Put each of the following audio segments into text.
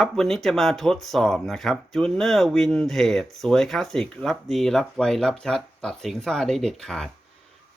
ครับวันนี้จะมาทดสอบนะครับจูเนอร์วินเทจสวยคลาสสิก รับดีรับไว รับชัด ตัดสียงซ่าได้เด็ดขาด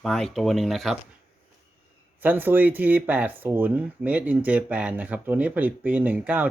มาอีกตัวหนึ่งนะครับซันซุย T80 Made in Japan นะครับ ตัวนี้ผลิตปี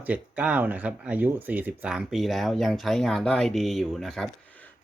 1979นะครับ อายุ43ปีแล้วยังใช้งานได้ดีอยู่นะครับ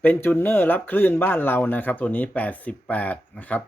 เป็นจูเนอร์รับคลื่นบ้านเรานะครับ ตัวนี้88นะครับ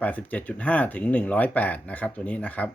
87.5ถึง108นะครับตัวนี้นะครับ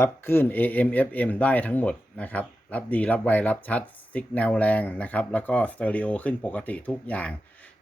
รับคลื่น AM FM ได้ทั้งหมดนะครับ รับดีรับไวรับชัดซิกแนลแรงนะครับ แล้วก็สเตอริโอขึ้นปกติทุกอย่าง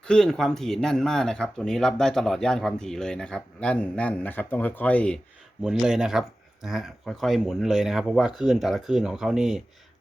คลื่นความถี่แน่นมากนะครับ ตัวนี้รับได้ตลอดย่านความถี่เลยนะครับแน่นแน่นนะครับ ต้องค่อยๆหมุนเลยนะครับนะฮะค่อยๆหมุนเลยนะครับ เพราะว่าคลื่นแต่ละคลื่นของเขานี่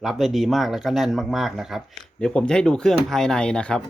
รับได้ดีมากแล้วก็แน่นมากๆนะครับ เดี๋ยวผมจะให้ดูเครื่องภายในนะครับ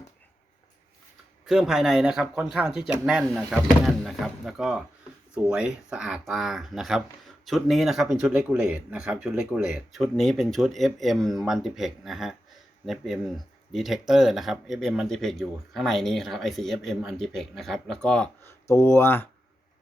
เครื่องภายในนะครับค่อนข้างที่จะแน่นนะครับ แน่นนะครับ แล้วก็สวยสะอาดตานะครับ ชุดนี้นะครับเป็นชุด regulate นะครับชุด regulate ชุดนี้เป็นชุด FM multiplex นะฮะ FM detector นะครับ FM multiplex อยู่ข้างในนี้นะครับ IC FM multiplex นะครับแล้วก็ตัว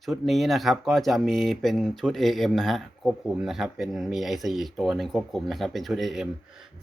ชุดนี้นะครับก็จะมีเป็นชุด AM นะฮะควบคุมนะครับเป็นมี IC อีกตัวหนึ่งควบคุมนะครับเป็นชุด AM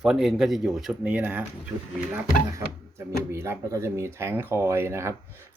ฟอนต์เอ็นก็จะอยู่ชุดนี้นะฮะชุดวีรับนะครับ จะมีหวีรับแล้วก็จะมีแท้งคอยนะครับ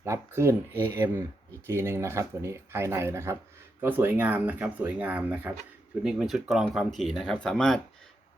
รับขึ้น AM อีกทีหนึ่งนะครับ ตัวนี้ภายในนะครับ ก็สวยงามนะครับสวยงามนะครับ ชุดนี้เป็นชุดกรองความถี่นะครับ สามารถ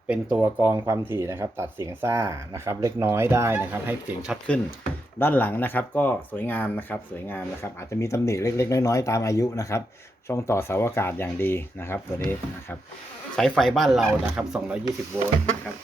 เป็นตัวกรองความถี่นะครับ ตัดเสียงซ่านะครับ เล็กน้อยได้นะครับ ให้เสียงชัดขึ้น ด้านหลังนะครับ ก็สวยงามนะครับ สวยงามนะครับ อาจจะมีตำหนิเล็ก ๆ น้อยๆตามอายุนะครับ ช่องต่อเสาอากาศอย่างดีนะครับ ตัวนี้นะครับ ใช้ไฟบ้านเรานะครับ 220 โวลต์นะครับ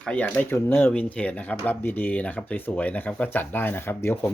ใครอยากได้จูเนอร์วินเทจนะครับ รับดีๆนะครับสวยๆนะครับก็จัดได้นะครับ เดี๋ยวผม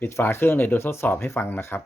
ปิดฝาเครื่องเลยโดยทดสอบให้ฟังนะครับ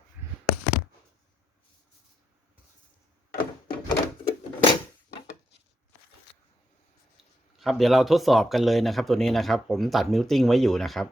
ครับเดี๋ยวเราทดสอบกันเลยนะครับ ตัวนี้นะครับ ผมตัดมิวติ้งไว้อยู่นะครับ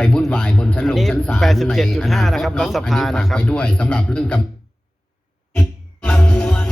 ไปวุ่นวายบนชั้นลอังนนี้ชั้นศาล87.5ในอนาตนะครับเอรัฐสภาอัฝกนะครับไว้ด้วยสำหรับเรื่องกำมักมวน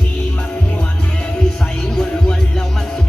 ที่มักมวนนิสัยมวนลวนแล้วมันสุข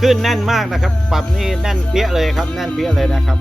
ขึ้นแน่นมากนะครับ ปรับนี่แน่นเปี้ยเลยครับ แน่นเปี้ยเลยนะครับ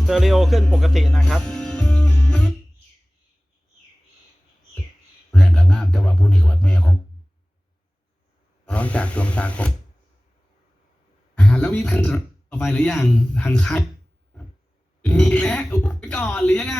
สเตอริโอขึ้นปกตินะครับ จากดวงตาคมอ่าแล้วมีแผนต่อไปหรือยังทางค่ายมีไหมอุบไปก่อนหรือยังไง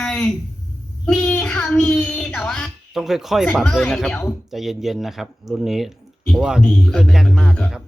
มีค่ะมีแต่ว่า ต้องค่อยๆปรับเลยนะครับเดี๋ยวใจะเย็นๆนะครับ รุ่นนี้ เพราะว่าดีขึ้นแน่นมากนะครับ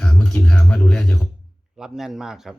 หามากินหามาดูแลเจ้าของรับแน่นมากครับ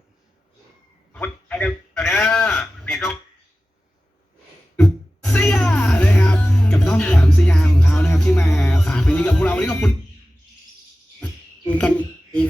เสียนะครับ กับด้อมแหลมสยามของเขานะครับ ที่มาฝากเพลงนี้กับพวกเราวันนี้ขอบคุณกันดี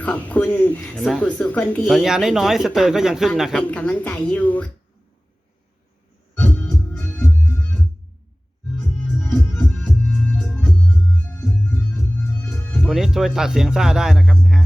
ขอบคุณเห็นไหมสุขุสุขคนที่สัญญาณน้อยๆสเตอร์ก็ยังขึ้นนะครับเป็นกำลังใจอยู่ตัวนี้ช่วยตัดเสียงซ่าได้นะครับนะฮะ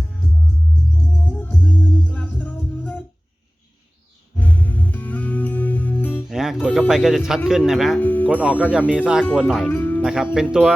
นะฮะกดเข้าไปก็จะชัดขึ้นนะฮะกดออกก็จะมีซ่ากวนหน่อยนะครับ เป็นตัว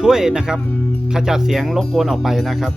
ช่วยนะครับขจัดเสียงรบกวนออกไปนะครับ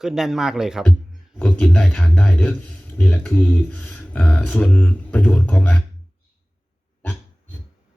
ขึ้นแน่นมากเลยครับ ก็กินได้ทานได้เด้อนี่แหละคืออ่าส่วนประโยชน์ของอะ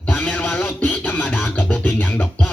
ถ้าแม้นว่าเราตีธรรมดากับโบเป็นอย่างดอกพ่อรับได้อัก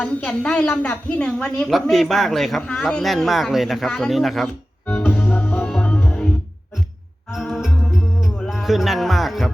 อนแก่นได้ลำดับที่หนึ่งวันนี้รับคุณแดีมากเลยครับสั่งสิรับแน่นมากเลยนะครับสั่งตัวนี้นะครับ ขึ้ขึ้นแน่นมากครับ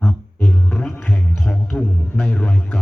ครับเองรักแห่งท้องทุ่งในรายการ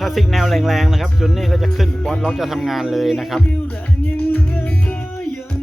ถ้าซิกแนวแรงๆนะครับจุนนี่ก็จะขึ้นบอสล็อกจะทำงานเลยนะครับเรี่ยวแรงยังเหลือก็ยัง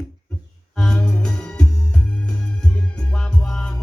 เอาความหวัง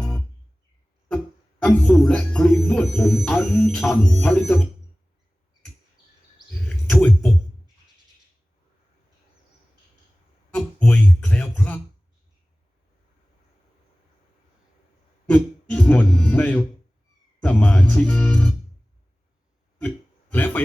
แอมพูและครีมนวดผมอันชันผลิตภัณฑ์ช่วยปกถ้าป่วยแคล้วคลาดนิมนต์ในสมาชิกและไ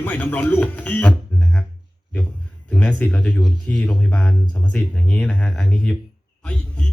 ฟไหม้น้ำร้อนลวกอีนะครับเดี๋ยวถึงแม้สิทธิ์เราจะอยู่ที่โรงพยาบาลสรรพสิทธิ์อย่างนี้นะฮะอันนี้คือไออี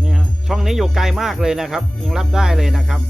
เนี่ยช่องนี้อยู่ไกลมากเลยนะครับยังรับได้เลยนะครับ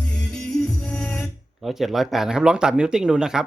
ร้อยเจ็ดร้อยแปดนะครับลองตัดมิวติ้งดูนะครับ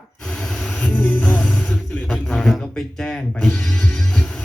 เฉลยเป็นก็ไปแจ้งไป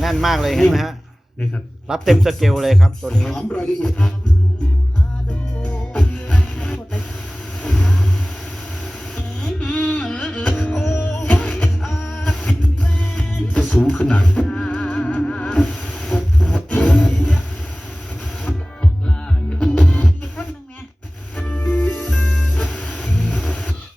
แน่นมากเลยเห็นไหมฮะนะครับรับเต็มสเกลเลยครับตัวนี้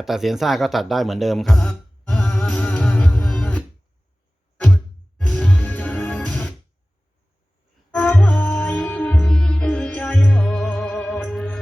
แต่ตัดเสียงซ่าก็ตัดได้เหมือนเดิมครับ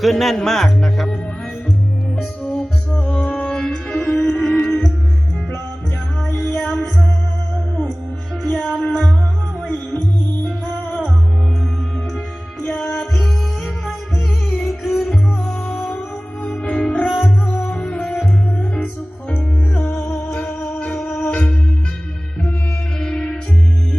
ขึ้นแน่นมากนะครับ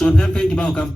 ส่วนนั้นเพลงที่เบากับ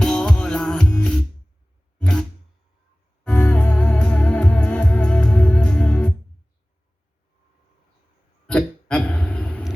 ขอลา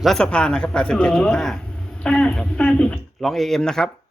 รัฐสภานะครับ 87.5ครับลอง AM นะครับ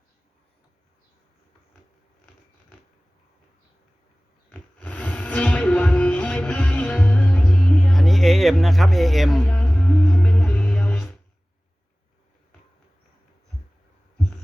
AM นะครับ AM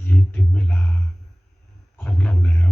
นี้ถึงเวลาของเราแล้ว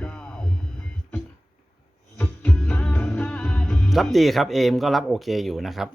เก้ารับดีครับ AM ก็รับโอเคอยู่นะครับ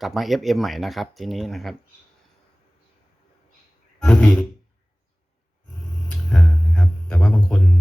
กลับมา FM ใหม่นะครับ ทีนี้นะครับรูปบีอ่านะครับ แต่ว่าบางคนแน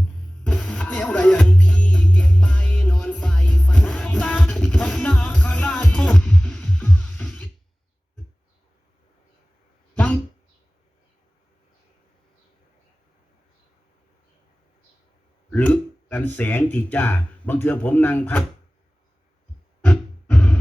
หรือกันแสงที่จ้า บางเทือผมนั่งพัก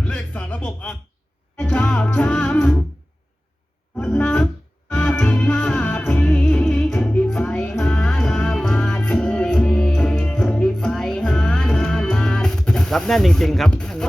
เลขสารระบบอะชอบช้ำคนน้ำอาทิตย์ห้าปีที่ไปหานามาทีพี่ไปหานามา รับแน่นจริง ๆ ครับแน่น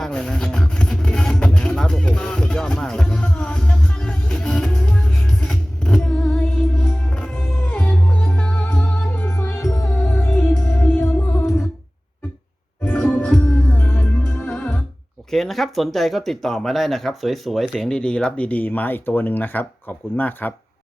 เคนะครับ สนใจก็ติดต่อมาได้นะครับ สวยๆ เสียงดีๆ รับดีๆ มาอีกตัวหนึ่งนะครับ ขอบคุณมากครับ